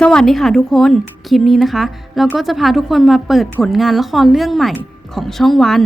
สวัสดีค่ะทุกคน คลิปนี้นะคะ เราก็จะพาทุกคนมาเปิดผลงานละครเรื่องใหม่ของช่องวัน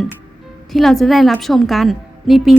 ที่เราจะได้รับชมกันในปี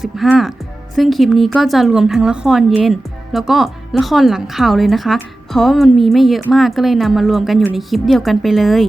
2565 ซึ่งคลิปนี้ก็จะรวมทั้งละครเย็น แล้วก็ละครหลังข่าวเลยนะคะ เพราะว่ามันมีไม่เยอะมากก็เลยนำมารวมกันอยู่ในคลิปเดียวกันไปเลย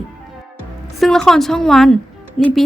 ซึ่งละครช่องวันในปี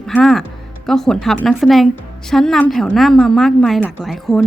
2565 ก็ขนทัพนักแสดงชั้นนำแถวหน้ามามากมายหลากหลายคน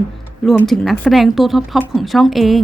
รวมถึงนักแสดงตัวท็อปๆของช่องเอง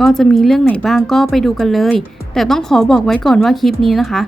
ก็จะมีเรื่องไหนบ้างก็ไปดูกันเลย แต่ต้องขอบอกไว้ก่อนว่าคลิปนี้นะคะ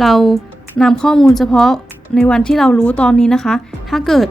เรานำข้อมูลเฉพาะในวันที่เรารู้ตอนนี้นะคะ ถ้าเกิด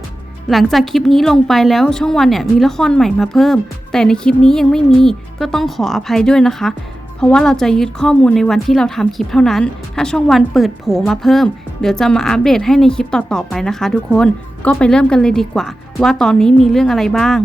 หลังจากคลิปนี้ลงไปแล้วช่องวันเนี่ยมีละครใหม่มาเพิ่ม แต่ในคลิปนี้ยังไม่มีก็ต้องขออภัยด้วยนะคะ เพราะว่าเราจะยึดข้อมูลในวันที่เราทำคลิปเท่านั้น ถ้าช่องวันเปิดโผมาเพิ่ม เดี๋ยวจะมาอัปเดตให้ในคลิปต่อๆไปนะคะ ทุกคนก็ไปเริ่มกันเลยดีกว่า ว่าตอนนี้มีเรื่องอะไรบ้าง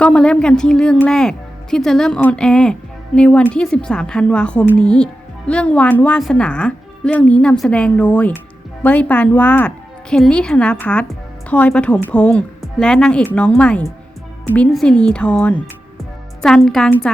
ก็มาเริ่มกันที่เรื่องแรก ที่จะเริ่มออนแอร์ในวันที่ 13 ธันวาคมนี้ เรื่องวานวาสนา เรื่องนี้นำแสดงโดย เบ้ยปานวาด เคนลี่ธนาพัฒน์ทอยปฐมพงษ์ และนางเอกน้องใหม่ บินซิลีทรจันกลางใจ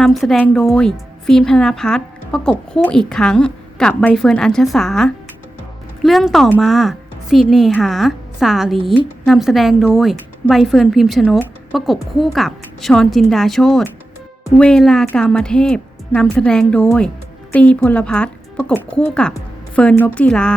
นำแสดงโดย ฟิล์มธนาพัฒน์ประกบคู่อีกครั้งกับใบเฟิร์นอัญชสา เรื่องต่อมาสีเนหา สาหลี นำแสดงโดย ใบเฟิร์นพิมพ์ชนก ประกบคู่กับชอนจินดาโชต เวลากามเทพนำแสดงโดย ตีพลพัฒน์ประกบคู่กับเฟิร์นนบจีลา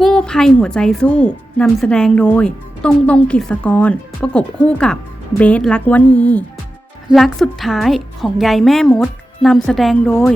กู้ภัยหัวใจสู้นำแสดงโดย ตรงตรงกิจกร ประกบคู่กับเบสลักวณีรักสุดท้ายของยายแม่มดนำแสดงโดย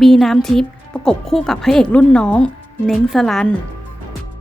บีน้ำทิพย์ประกบคู่กับพระเอกรุ่นน้อง เน้งสลัน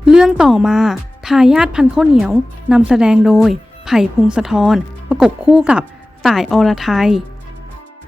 เรื่องต่อมาทายาทพันข้าวเหนียวนำแสดงโดย ไผ่พงศธรประกบคู่กับ ต่ายอรไทย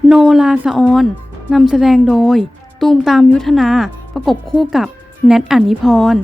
โนลาสออนนำแสดงโดย ตูมตามยุทธนาประกบคู่กับแนทอนิพร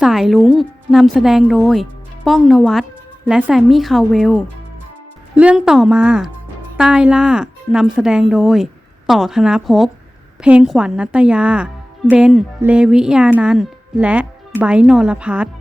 สายลุงนำแสดงโดย ป้องนวัดและแซมมี่คาวเวล เรื่องต่อมา ใต้ล่านำแสดงโดย ต่อธนภพ เพลงขวัญนัตยา เบน เลวิยานัน และไบร์นรพัฒน์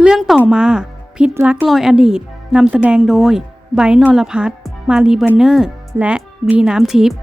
เรื่องต่อมา พิษรักลอยอดีตนำแสดงโดย ไบร์ทนรพัฒมารีเบอร์เนอร์ และบีน้ำทิพย์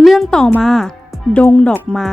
เรื่องต่อมา ดงดอกไม้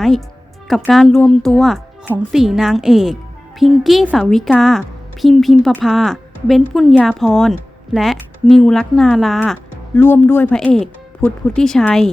กับการรวมตัวของสี่นางเอก พิงกี้สาวิกา พิมพิมประภา เบนปุญญาพร และมิวลักนาลา ร่วมด้วยพระเอกพุทธพุทธิชัย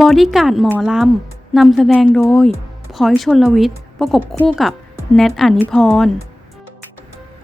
บอดี้การ์ดหมอลำนำแสดงโดยพอยชนลวิทย์ประกบคู่กับแนทอนิพร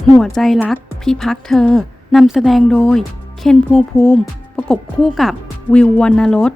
หัวใจรักพิพักเธอ นำแสดงโดย เคนภูภูมิ ประกบคู่กับวิววรรณรส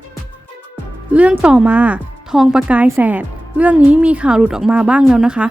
เรื่องต่อมาทองประกายแสด เรื่องนี้มีข่าวหลุดออกมาบ้างแล้วนะคะ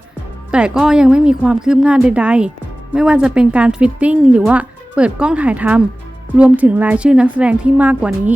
แต่ก็ยังไม่มีความคืบหน้าใด ๆ ไม่ว่าจะเป็นการฟิตติ้งหรือว่าเปิดกล้องถ่ายทำรวมถึงรายชื่อนักแสดงที่มากกว่านี้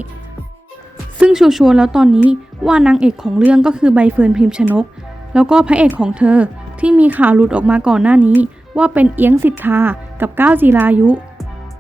ซึ่งชัวร์แล้วตอนนี้ว่านางเอกของเรื่องก็คือใบเฟิร์นพิมพ์ชนก แล้วก็พระเอกของเธอที่มีข่าวหลุดออกมาก่อนหน้านี้ ว่าเป็นเอียงสิทธากับก้าวจีรายุ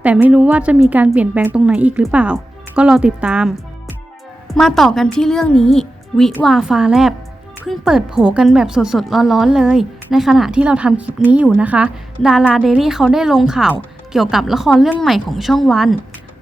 แต่ไม่รู้ว่าจะมีการเปลี่ยนแปลงตรงไหนอีกหรือเปล่า ก็รอติดตาม มาต่อกันที่เรื่องนี้ วิวาฟาแลบเพิ่งเปิดโผกันแบบสดๆร้อนๆเลย ในขณะที่เราทำคลิปนี้อยู่นะคะ ดาราเดลี่เขาได้ลงข่าว เกี่ยวกับละครเรื่องใหม่ของช่องวัน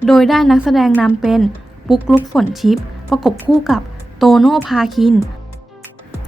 โดยได้นักแสดงนำเป็นปุ๊กลุกฝนชิป ประกบคู่กับโตโน่พาคิน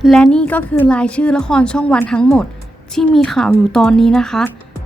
และนี่ก็คือรายชื่อละครช่องวันทั้งหมด ที่มีข่าวอยู่ตอนนี้นะคะ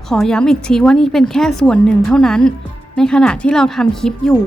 ขอย้ำอีกทีว่านี่เป็นแค่ส่วนหนึ่งเท่านั้น ในขณะที่เราทำคลิปอยู่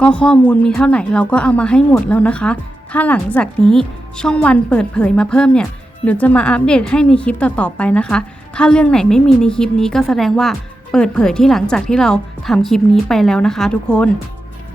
ก็ข้อมูลมีเท่าไหร่เราก็เอามาให้หมดแล้วนะคะ ถ้าหลังจากนี้ช่องวันเปิดเผยมาเพิ่มเนี่ยเดี๋ยวจะมาอัปเดตให้ในคลิปต่อๆไปนะคะ ถ้าเรื่องไหนไม่มีในคลิปนี้ก็แสดงว่าเปิดเผยที่หลังจากที่เราทำคลิปนี้ไปแล้วนะคะ ทุกคน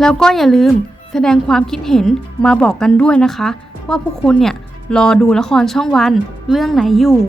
แล้วก็อย่าลืมแสดงความคิดเห็นมาบอกกันด้วยนะคะ ว่าพวกคุณเนี่ยรอดูละครช่องวันเรื่องไหนอยู่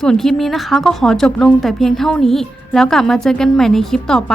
ส่วนคลิปนี้นะคะก็ขอจบลงแต่เพียงเท่านี้ แล้วกลับมาเจอกันใหม่ในคลิปต่อไป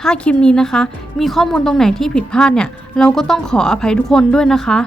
ถ้าคลิปนี้นะคะ มีข้อมูลตรงไหนที่ผิดพลาดเนี่ย เราก็ต้องขออภัยทุกคนด้วยนะคะ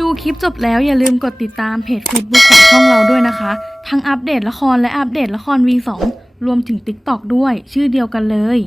ดูคลิปจบแล้วอย่าลืมกดติดตามเพจ Facebook ของช่องเราด้วยนะคะ ทั้งอัปเดตละครและอัปเดตละคร V2 รวมถึง TikTok ด้วย ชื่อเดียวกันเลย